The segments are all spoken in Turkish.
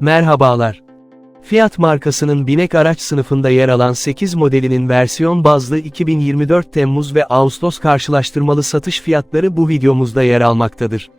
Merhabalar. Fiat markasının binek araç sınıfında yer alan 8 modelinin versiyon bazlı 2024 Temmuz ve Ağustos karşılaştırmalı satış fiyatları bu videomuzda yer almaktadır.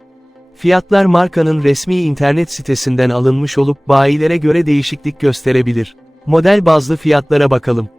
Fiyatlar markanın resmi internet sitesinden alınmış olup bayilere göre değişiklik gösterebilir. Model bazlı fiyatlara bakalım.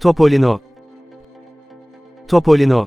Topolino Topolino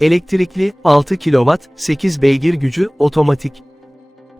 Elektrikli, 6 kW, 8 beygir gücü, otomatik.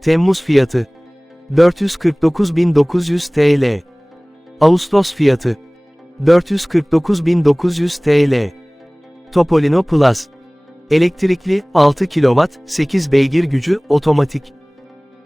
Temmuz fiyatı 449.900 TL. Ağustos fiyatı 449.900 TL. Topolino Plus Elektrikli, 6 kW, 8 beygir gücü, otomatik.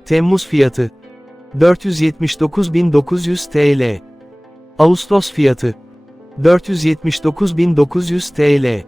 Temmuz fiyatı 479.900 TL. Ağustos fiyatı 479.900 TL.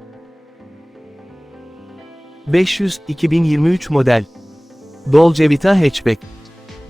500 2023 model Dolce Vita Hatchback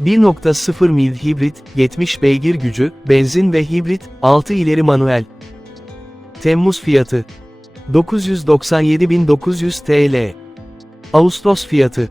1.0 mil hibrit, 70 beygir gücü, benzin ve hibrit, 6 ileri manuel. Temmuz fiyatı 997.900 TL. Ağustos fiyatı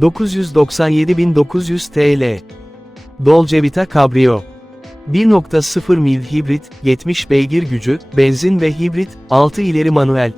997.900 TL. Dolce Vita Cabrio 1.0 mil hibrit, 70 beygir gücü, benzin ve hibrit, 6 ileri manuel.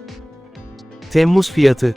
Temmuz fiyatı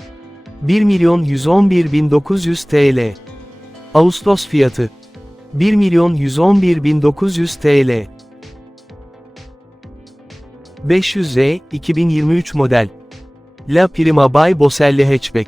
1.111.900 TL. Ağustos fiyatı 1.111.900 TL. 500Z 2023 model. La Prima by Boselli Hatchback.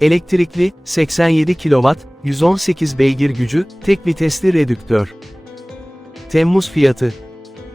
Elektrikli, 87 kW, 118 beygir gücü, tek vitesli redüktör. Temmuz fiyatı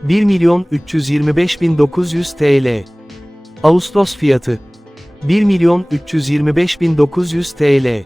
1.325.900 TL. Ağustos fiyatı 1.325.900 TL.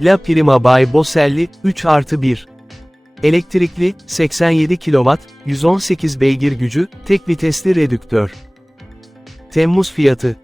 La Prima by Boselli, 3 artı 1. Elektrikli, 87 kW, 118 beygir gücü, tek vitesli redüktör. Temmuz fiyatı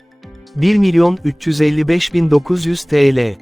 1.355.900 TL.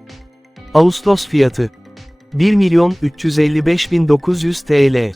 Ağustos fiyatı 1.355.900 TL.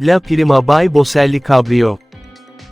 La Prima by Boselli Cabrio.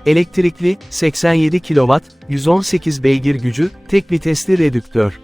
Elektrikli, 87 kW, 118 beygir gücü, tek vitesli redüktör.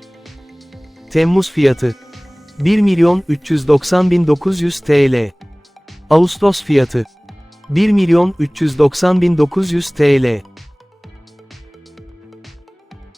Temmuz fiyatı 1.390.900 TL. Ağustos fiyatı 1.390.900 TL.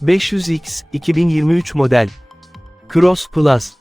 500X 2023 model. Cross Plus.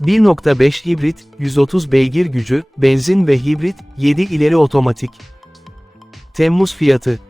1.5 hibrit, 130 beygir gücü, benzin ve hibrit, 7 ileri otomatik. Temmuz fiyatı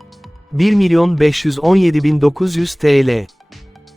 1.517.900 TL.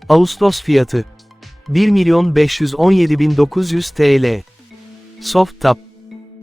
Ağustos fiyatı 1.517.900 TL. Soft Top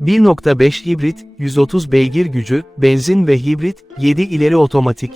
1.5 hibrit, 130 beygir gücü, benzin ve hibrit, 7 ileri otomatik.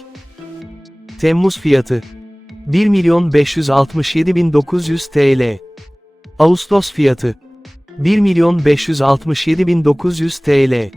Temmuz fiyatı 1.567.900 TL. Ağustos fiyatı 1.567.900 TL.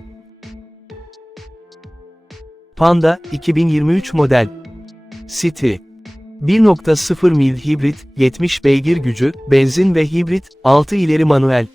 Panda, 2023 model. City. 1.0 mil hibrit, 70 beygir gücü, benzin ve hibrit, 6 ileri manuel.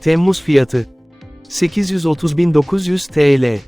Temmuz fiyatı 830.900 TL.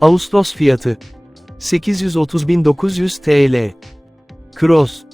Ağustos fiyatı 830.900 TL. Cross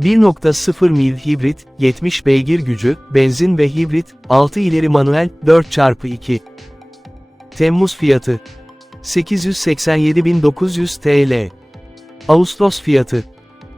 1.0 mil hibrit, 70 beygir gücü, benzin ve hibrit, 6 ileri manuel, 4x2. Temmuz fiyatı 887.900 TL. Ağustos fiyatı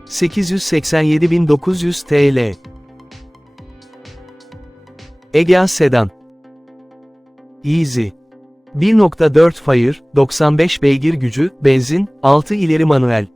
887.900 TL. Egea Sedan Easy 1.4 Fire, 95 beygir gücü, benzin, 6 ileri manuel.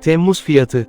Temmuz fiyatı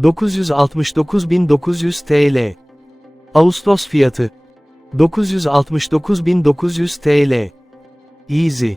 969.900 TL. Ağustos fiyatı 969.900 TL. Easy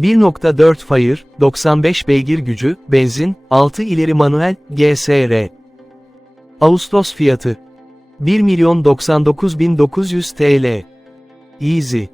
1.4 Fire, 95 beygir gücü, benzin, 6 ileri manuel, GSR. Ağustos fiyatı 1.099.900 TL. Easy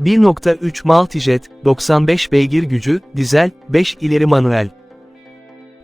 1.3 Multijet, 95 beygir gücü, dizel, 5 ileri manuel.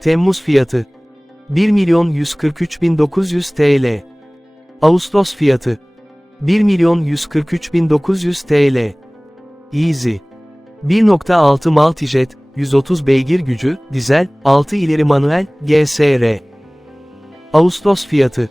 Temmuz fiyatı 1.143.900 TL. Ağustos fiyatı 1.143.900 TL. Easy 1.6 Multijet, 130 beygir gücü, dizel, 6 ileri manuel, GSR. Ağustos fiyatı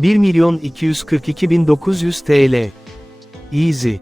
1.242.900 TL. Easy.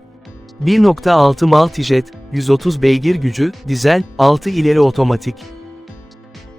1.6 Multijet, 130 beygir gücü, dizel, 6 ileri otomatik.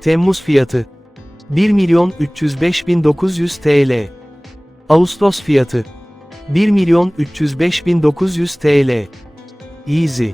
Temmuz fiyatı. 1.305.900 TL. Ağustos fiyatı. 1.305.900 TL. Easy.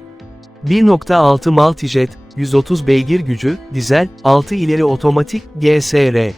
1.6 Multijet, 130 beygir gücü, dizel, 6 ileri otomatik, GSR.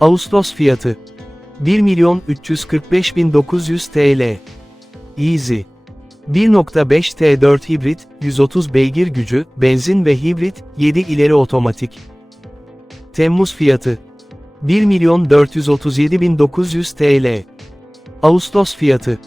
Ağustos fiyatı. 1.345.900 TL. Easy. 1.5 T4 hibrit, 130 beygir gücü, benzin ve hibrit, 7 ileri otomatik. Temmuz fiyatı. 1.437.900 TL. Ağustos fiyatı.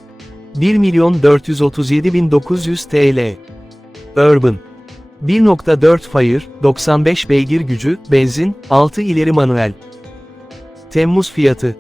1.437.900 TL. Urban. 1.4 Fire, 95 beygir gücü, benzin, 6 ileri manuel. Temmuz fiyatı.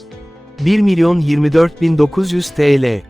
1.024.900 TL.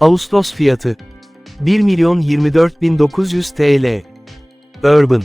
Ağustos fiyatı. 1.024.900 TL. Urban.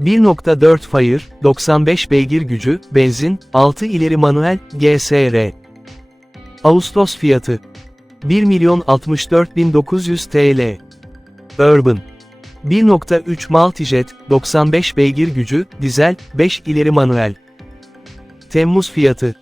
1.4 Fire, 95 beygir gücü, benzin, 6 ileri manuel, GSR. Ağustos fiyatı. 1.064.900 TL. Urban. 1.3 Multijet, 95 beygir gücü, dizel, 5 ileri manuel. Temmuz fiyatı.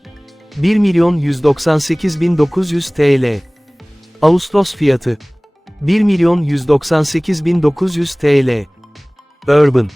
1.198.900 TL. Ağustos fiyatı. 1.198.900 TL. Urban.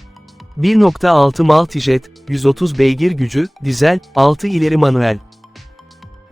1.6 Multijet, 130 beygir gücü, dizel, 6 ileri manuel.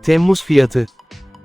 Temmuz fiyatı.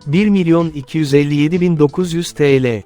1.257.900 TL.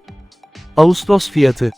Ağustos fiyatı.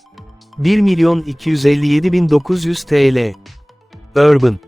1.257.900 TL. Urban.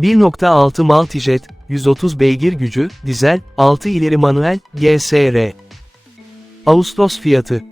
1.6 Multijet, 130 beygir gücü, dizel, 6 ileri manuel, GSR. Ağustos fiyatı.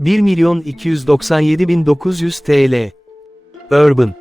1.297.900 TL. Urban.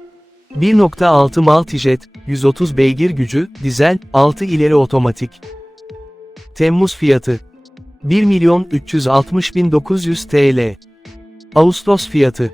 1.6 Multijet, 130 beygir gücü, dizel, 6 ileri otomatik. Temmuz fiyatı. 1.360.900 TL. Ağustos fiyatı.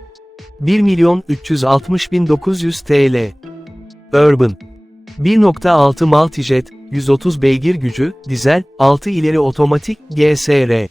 1.360.900 TL. Urban. 1.6 Multijet, 130 beygir gücü, dizel, 6 ileri otomatik, GSR.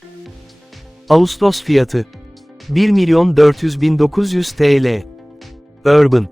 Ağustos fiyatı. 1.400.900 TL. Urban.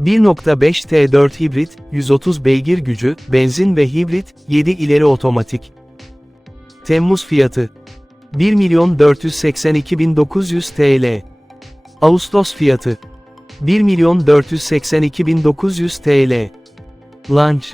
1.5 T4 hibrit, 130 beygir gücü, benzin ve hibrit, 7 ileri otomatik. Temmuz fiyatı. 1.482.900 TL. Ağustos fiyatı. 1.482.900 TL. Launch.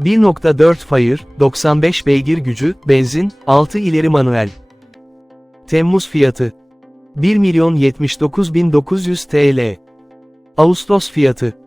1.4 Fire, 95 beygir gücü, benzin, 6 ileri manuel. Temmuz fiyatı. 1.079.900 TL. Ağustos fiyatı.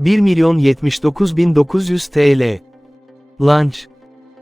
1.079.900 TL. Launch.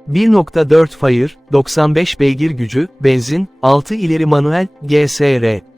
1.4 Fire, 95 beygir gücü, benzin, 6 ileri manuel, GSR.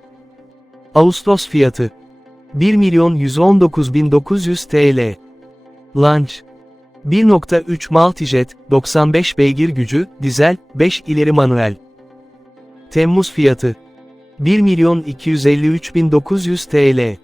Ağustos fiyatı. 1.119.900 TL. Launch. 1.3 Multijet, 95 beygir gücü, dizel, 5 ileri manuel. Temmuz fiyatı. 1.253.900 TL.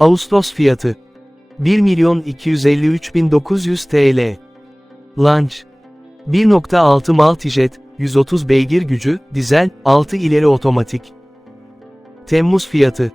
Ağustos fiyatı. 1.253.900 TL. Launch. 1.6 Multijet, 130 beygir gücü, dizel, 6 ileri otomatik. Temmuz fiyatı.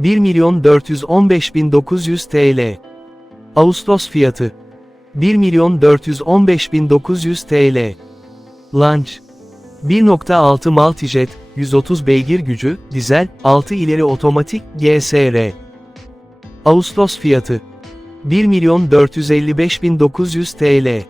1.415.900 TL. Ağustos fiyatı. 1.415.900 TL. Launch. 1.6 Multijet, 130 beygir gücü, dizel, 6 ileri otomatik, GSR. Ağustos fiyatı. 1.455.900 TL.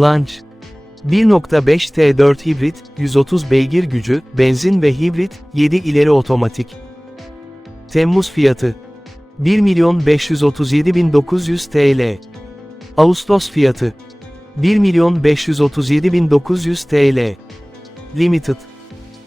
Launch. 1.5 T4 hibrit, 130 beygir gücü, benzin ve hibrit, 7 ileri otomatik. Temmuz fiyatı. 1.537.900 TL. Ağustos fiyatı. 1.537.900 TL. Limited.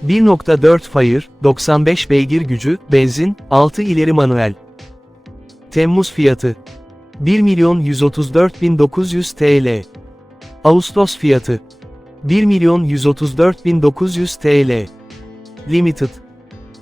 1.4 Fire, 95 beygir gücü, benzin, 6 ileri manuel. Temmuz fiyatı. 1.134.900 TL. Ağustos fiyatı. 1.134.900 TL. Limited.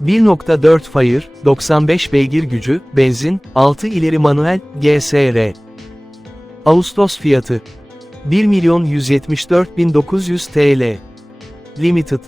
1.4 Fire, 95 beygir gücü, benzin, 6 ileri manuel, GSR. Ağustos fiyatı. 1 milyon 174.900 TL. Limited.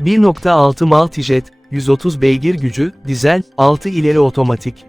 1.6 Multijet, 130 beygir gücü, dizel, 6 ileri otomatik.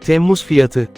Temmuz fiyatı.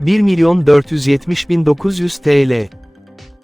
1 milyon 470.900 TL.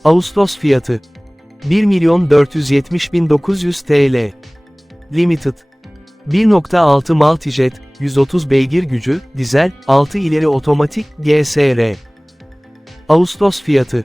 Ağustos fiyatı. 1 milyon 470.900 TL. Limited. 1.6 Multijet, 130 beygir gücü, dizel, 6 ileri otomatik, GSR. Ağustos fiyatı.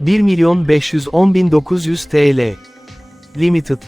1 milyon 510.900 TL. Limited.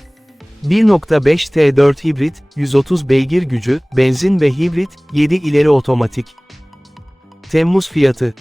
1.5 T4 hibrit, 130 beygir gücü, benzin ve hibrit, 7 ileri otomatik. Temmuz fiyatı.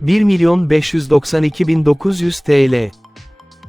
1 milyon 592.900 TL.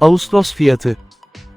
Ağustos fiyatı.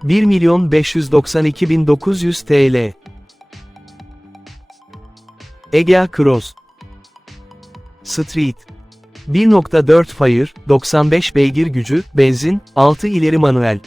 1 milyon 592.900 TL. Egea Cross. Street. 1.4 Fire, 95 beygir gücü, benzin, 6 ileri manuel.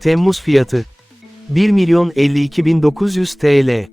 Temmuz fiyatı. 1 milyon 52.900 TL.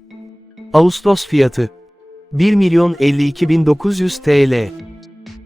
Ağustos fiyatı. 1 milyon 52.900 TL.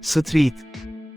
Street.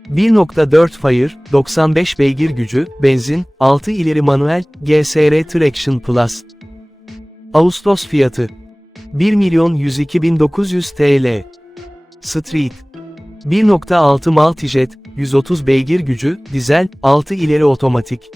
1.4 Fire, 95 beygir gücü, benzin, 6 ileri manuel, GSR Traction Plus. Ağustos fiyatı. 1 milyon 102.900 TL. Street. 1.6 Multijet, 130 beygir gücü, dizel, 6 ileri otomatik.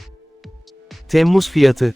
Temmuz fiyatı.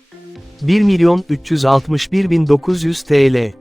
1 milyon 361.900 TL.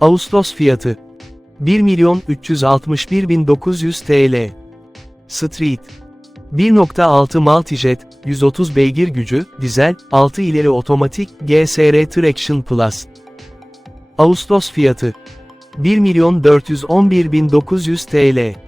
Ağustos fiyatı. 1 milyon 361.900 TL. Street. 1.6 Multijet, 130 beygir gücü, dizel, 6 ileri otomatik, GSR Traction Plus. Ağustos fiyatı. 1 milyon 411.900 TL.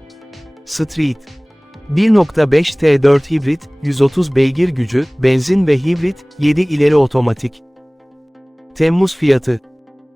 Street. 1.5 T4 hibrit, 130 beygir gücü, benzin ve hibrit, 7 ileri otomatik. Temmuz fiyatı.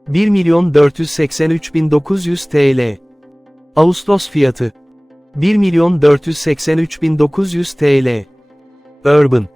1 milyon 483.900 TL. Ağustos fiyatı. 1 milyon 483.900 TL. Urban.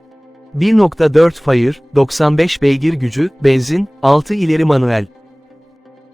1.4 Fire, 95 beygir gücü, benzin, 6 ileri manuel.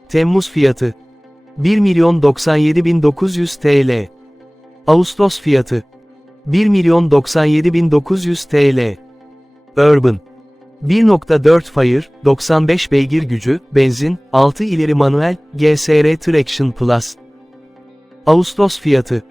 Temmuz fiyatı. 1 milyon 97.900 TL. Ağustos fiyatı. 1 milyon 97.900 TL. Urban. 1.4 Fire, 95 beygir gücü, benzin, 6 ileri manuel, GSR Traction Plus. Ağustos fiyatı.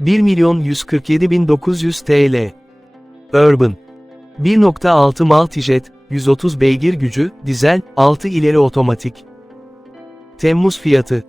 1 milyon 147.900 TL. Urban. 1.6 Multijet, 130 beygir gücü, dizel, 6 ileri otomatik. Temmuz fiyatı.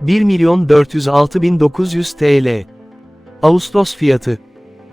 1 milyon 406.900 TL. Ağustos fiyatı.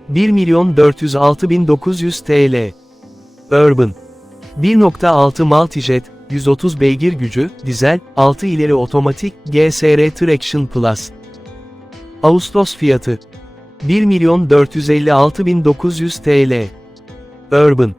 1 milyon 406.900 TL. Urban. 1.6 Multijet, 130 beygir gücü, dizel, 6 ileri otomatik, GSR Traction Plus. Ağustos fiyatı. 1 milyon 456.900 TL. Urban.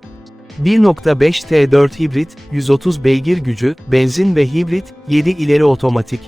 1.5 T4 hibrit, 130 beygir gücü, benzin ve hibrit, 7 ileri otomatik.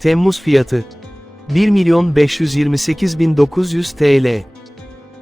Temmuz fiyatı. 1 milyon 528.900 TL.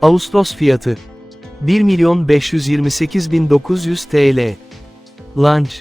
Ağustos fiyatı. 1 milyon 528.900 TL. Launch.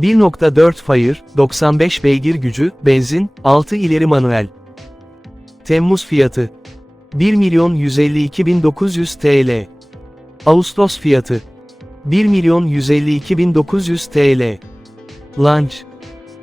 1.4 Fire, 95 beygir gücü, benzin, 6 ileri manuel. Temmuz fiyatı. 1 milyon 152.900 TL. Ağustos fiyatı. 1 milyon 152.900 TL. Launch.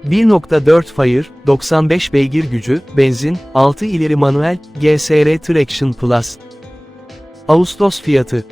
1.4 Fire, 95 beygir gücü, benzin, 6 ileri manuel, GSR Traction Plus. Ağustos fiyatı.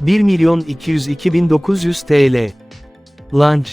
1 milyon 202.900 TL. Launch.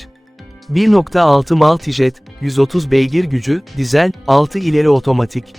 1.6 Multijet, 130 beygir gücü, dizel, 6 ileri otomatik.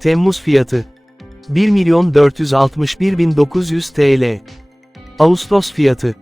Temmuz fiyatı. 1 milyon 461.900 TL. Ağustos fiyatı.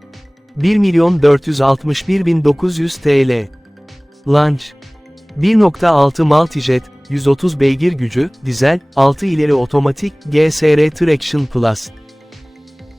1 milyon 461.900 TL. Launch. 1.6 Multijet, 130 beygir gücü, dizel, 6 ileri otomatik, GSR Traction Plus.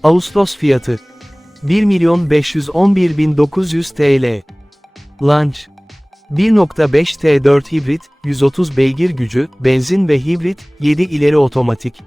Ağustos fiyatı. 1 milyon 511.900 TL. Launch. 1.5 T4 hibrit, 130 beygir gücü, benzin ve hibrit, 7 ileri otomatik.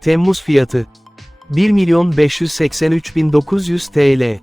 Temmuz fiyatı. 1 milyon 583.900 TL.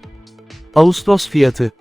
Ağustos fiyatı.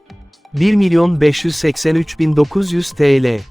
1 milyon 583.900 TL.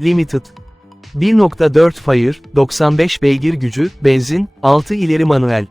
Limited. 1.4 Fire, 95 beygir gücü, benzin, 6 ileri manuel.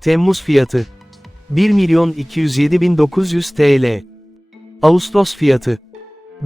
Temmuz fiyatı 1.207.900 TL. Ağustos fiyatı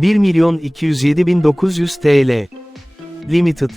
1.207.900 TL. Limited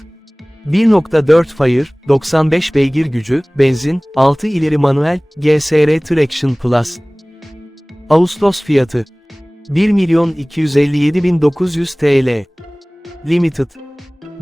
1.4 Fire, 95 beygir gücü, benzin, 6 ileri manuel, GSR Traction Plus. Ağustos fiyatı 1.257.900 TL. Limited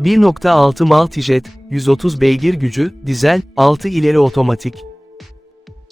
1.6 Multijet, 130 beygir gücü, dizel, 6 ileri otomatik.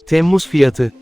Temmuz fiyatı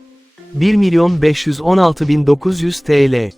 1.516.900 TL.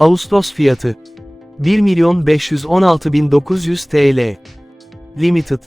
Ağustos fiyatı 1.516.900 TL. Limited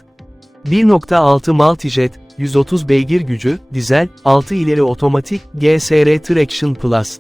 1.6 Multijet, 130 beygir gücü, dizel, 6 ileri otomatik, GSR Traction Plus.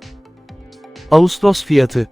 Ağustos fiyatı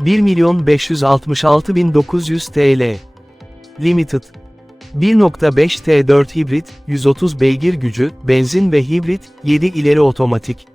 1.566.900 TL. Limited 1.5 T4 hibrit, 130 beygir gücü, benzin ve hibrit, 7 ileri otomatik.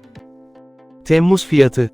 Temmuz fiyatı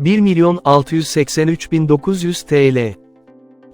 1.683.900 TL.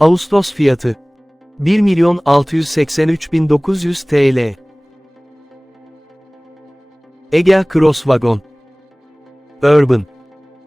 Ağustos fiyatı 1.683.900 TL. Egea Cross Wagon Urban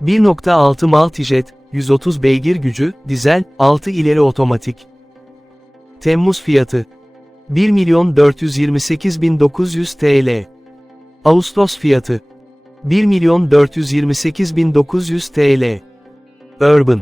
1.6 Multijet, 130 beygir gücü, dizel, 6 ileri otomatik. Temmuz fiyatı 1.428.900 TL. Ağustos fiyatı 1.428.900 TL. Urban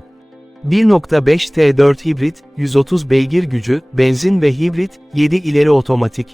1.5 T4 hibrit, 130 beygir gücü, benzin ve hibrit, 7 ileri otomatik.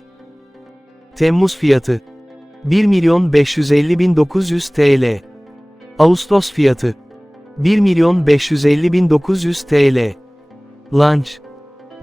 Temmuz fiyatı 1.550.900 TL. Ağustos fiyatı 1.550.900 TL. Launch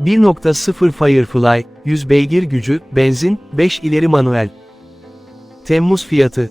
1.0 Firefly, 100 beygir gücü, benzin, 5 ileri manuel. Temmuz fiyatı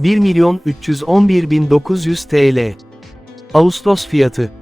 1.311.900 TL. Ağustos fiyatı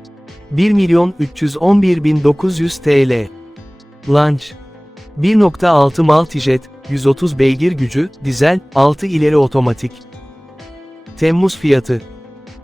1.311.900 TL. Launch 1.6 Multijet, 130 beygir gücü, dizel, 6 ileri otomatik. Temmuz fiyatı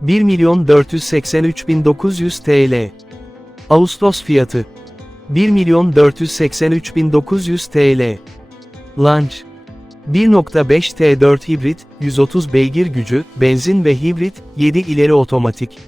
1.483.900 TL. Ağustos fiyatı 1.483.900 TL. Launch 1.5 T4 hibrit, 130 beygir gücü, benzin ve hibrit, 7 ileri otomatik.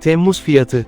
Temmuz fiyatı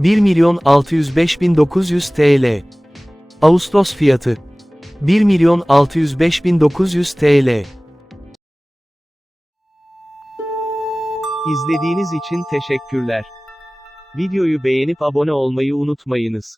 1.605.900 TL. Ağustos fiyatı 1.605.900 TL. İzlediğiniz için teşekkürler. Videoyu beğenip abone olmayı unutmayınız.